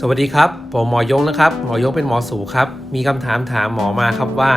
สวัสดีครับ ผมหมอยงนะครับ หมอยงเป็นหมอสูครับ มีคำถามถามหมอมาครับว่า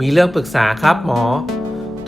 มีเรื่องปรึกษาครับหมอ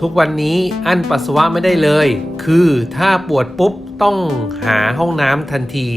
ทุกวันนี้อั้นปัสสาวะไม่ได้เลย คือถ้าปวดปุ๊บต้องหาห้องน้ำทันที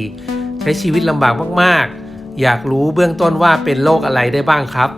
ใช้ชีวิตลำบากมากๆ อยากรู้เบื้องต้นว่าเป็นโรคอะไรได้บ้างครับ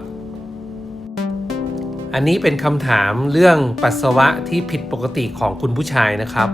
อันนี้เป็นคำถามเรื่องปัสสาวะที่ผิดปกติของคุณผู้ชายนะครับ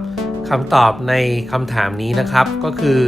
คำตอบในคำถามนี้นะครับก็คือ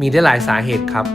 มีได้หลายสาเหตุครับ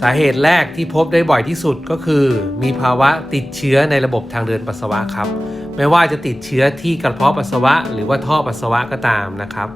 สาเหตุแรกที่พบได้บ่อยที่สุดก็คือ มีภาวะติดเชื้อในระบบทางเดินปัสสาวะครับ ไม่ว่าจะติดเชื้อที่กระเพาะปัสสาวะ หรือว่าท่อปัสสาวะก็ตามนะครับ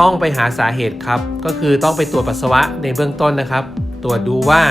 ต้องไปหาสาเหตุครับ ก็คือต้องไปตรวจปัสสาวะในเบื้องต้นนะครับ ตรวจดูว่า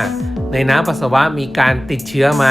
ในน้ำปัสสาวะมีการติดเชื้อไหม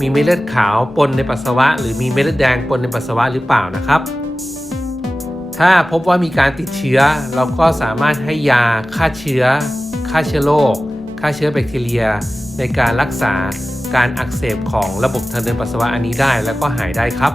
มีเม็ดเลือดขาวปนในปัสสาวะ หรือมีเม็ดเลือดแดงปนในปัสสาวะหรือเปล่านะครับ ถ้าพบว่ามีการติดเชื้อเราก็สามารถให้ยาฆ่าเชื้อฆ่าเชื้อโรค ฆ่าเชื้อแบคทีเรีย ในการรักษาการอักเสบของระบบทางเดินปัสสาวะอันนี้ได้แล้วก็หายได้ครับ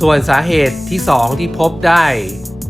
ส่วนสาเหตุที่ 2 ที่พบได้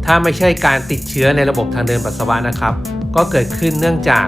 ถ้าไม่ใช่การติดเชื้อในระบบทางเดินปัสสาวะนะครับ ก็เกิดขึ้นเนื่องจาก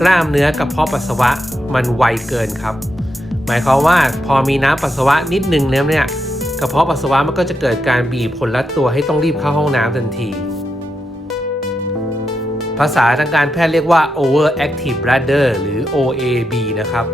กล้ามเนื้อกระเพาะปัสสาวะมันไวเกินครับ หมายความว่าพอมีน้ำปัสสาวะนิดนึงแล้วเนี่ยกระเพาะปัสสาวะมันก็จะเกิดการบีบผลลัดตัวให้ต้องรีบเข้าห้องน้ำทันที ภาษาทางการแพทย์เรียกว่า overactive bladder หรือ OAB นะครับ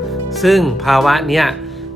ซึ่งภาวะเนี้ย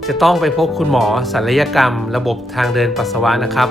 จะต้องไปพบคุณหมอศัลยกรรม ระบบทางเดินปัสสาวะนะครับ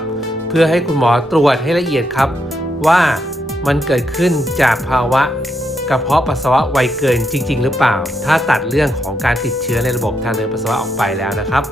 เพื่อให้คุณหมอตรวจให้ละเอียดครับ ว่ามันเกิดขึ้นจากภาวะกระเพาะปัสสาวะไวเกินจริง ๆ หรือเปล่า ถ้าตัดเรื่องของการติดเชื้อในระบบทางเดินปัสสาวะออกไปแล้วนะครับ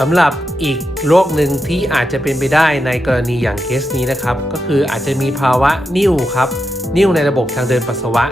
สำหรับอีกโรคหนึ่งที่อาจจะเป็นไปได้ในกรณีอย่างเคสนี้นะครับ ก็คืออาจจะมีภาวะนิ่วครับ นิ่วในระบบทางเดินปัสสาวะ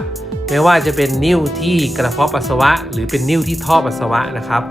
ไม่ว่าจะเป็นนิ่วที่กระเพาะปัสสาวะ หรือเป็นนิ่วที่ท่อปัสสาวะนะครับ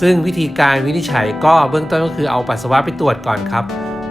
ซึ่งวิธีการวินิจฉัยก็เบื้องต้นก็คือเอาปัสสาวะไปตรวจก่อนครับ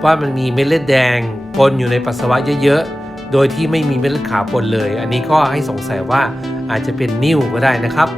ว่ามันมีเม็ดเลือดแดงปนอยู่ในปัสสาวะเยอะๆ โดยที่ไม่มีเม็ดเลือดขาวปนเลย อันนี้ก็ให้สงสัยว่าอาจจะเป็นนิ่วก็ได้นะครับ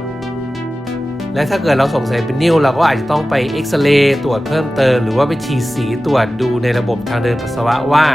และถ้าเกิดเราสงสัยเป็นนิ่วเราก็อาจจะต้องไปเอ็กซเรย์ตรวจเพิ่มเติม หรือว่าไปฉีดสีตรวจดูในระบบทางเดินปัสสาวะว่า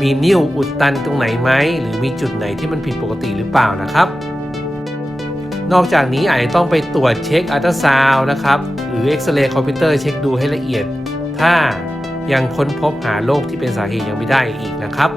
มีนิ่วอุดตันตรงไหนไหมหรือมีจุดไหนที่มันผิดปกติหรือเปล่านะครับ นอกจากนี้อาจจะต้องไปตรวจเช็คอัลตราซาวน์นะครับหรือเอ็กซเรย์คอมพิวเตอร์เช็คดูให้ละเอียด ถ้ายังค้นพบหาโรคที่เป็นสาเหตุยังไม่ได้อีกนะครับ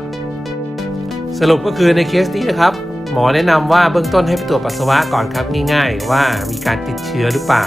สรุปก็คือในเคสนี้นะครับ หมอแนะนำว่าเบื้องต้นให้ไปตรวจปัสสาวะก่อนครับง่าย ๆ ว่ามีการติดเชื้อหรือเปล่า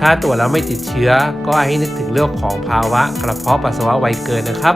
ถ้าตรวจแล้วไม่ติดเชื้อ ก็ให้นึกถึงเรื่องของภาวะกระเพาะปัสสาวะไวเกินนะครับ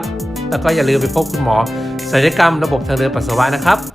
แล้วก็อย่าลืมไปพบคุณหมอศัลยกรรมระบบทางเดินปัสสาวะนะครับ